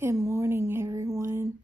Good morning, everyone.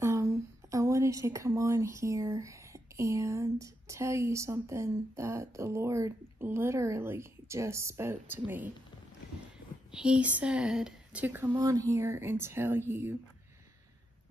Um, I wanted to come on here and tell you something that the Lord literally just spoke to me. He said to come on here and tell you,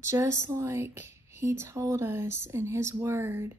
just like He told us in His Word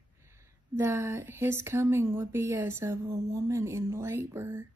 that His coming would be as of a woman in labor.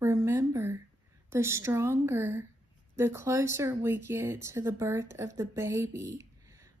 Remember, the stronger the closer we get to the birth of the baby,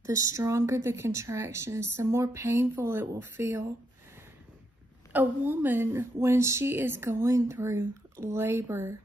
the stronger the contractions, the more painful it will feel. A woman, when she is going through labor,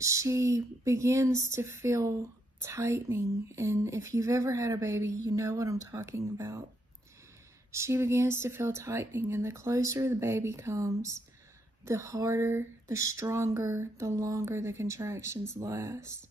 she begins to feel tightening. And if you've ever had a baby, you know what I'm talking about. She begins to feel tightening, and the closer the baby comes, the harder, the stronger, the longer the contractions last.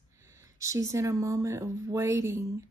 She's in a moment of waiting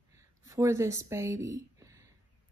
for this baby.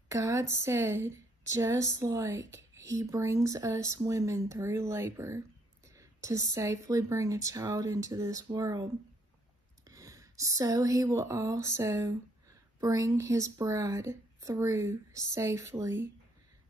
God said, just like he brings us women through labor to safely bring a child into this world, so he will also bring his bride through safely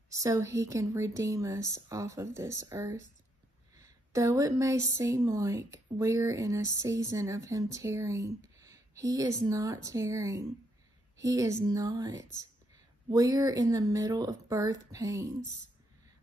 so he can redeem us off of this earth. Though it may seem like we're in a season of him tearing, he is not tearing. He is not. We're in the middle of birth pains.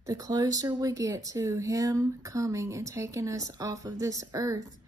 The closer we get to him coming and taking us off of this earth,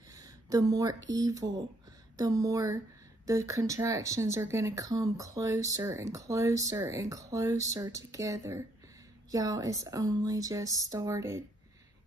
the more evil, the more the contractions are going to come closer and closer and closer together. Y'all, it's only just started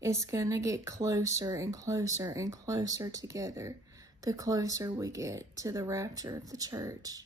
it's going to get closer and closer and closer together the closer we get to the rapture of the church.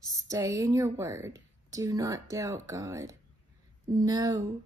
Stay in your word. Do not doubt God. Know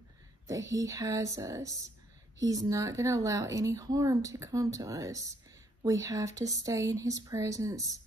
that he has us. He's not going to allow any harm to come to us. We have to stay in his presence,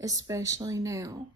especially now.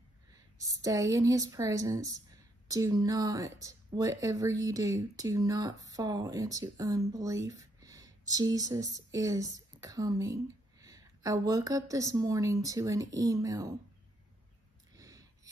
Stay in his presence. Do not whatever you do, do not fall into unbelief. Jesus is coming. I woke up this morning to an email,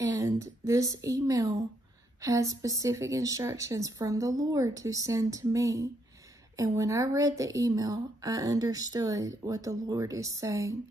and this email has specific instructions from the Lord to send to me. And when I read the email, I understood what the Lord is saying.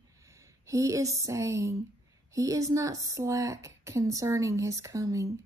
He is saying he is not slack concerning his coming.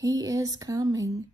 He is coming.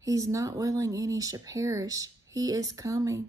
He's not willing any should perish. He is coming.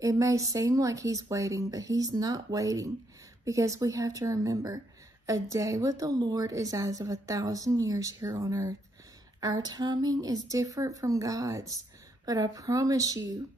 It may seem like he's waiting, but he's not waiting because we have to remember a day with the Lord is as of a thousand years here on earth. Our timing is different from God's, but I promise you,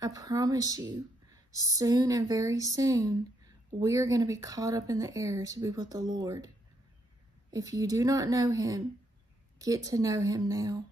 I promise you, soon and very soon, we are going to be caught up in the air to be with the Lord. If you do not know him, Get to know him now.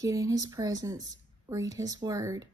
Get in his presence. Read his word.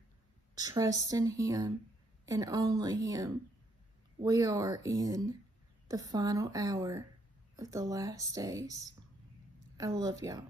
Trust in him and only him. We are in the final hour of the last days. I love y'all.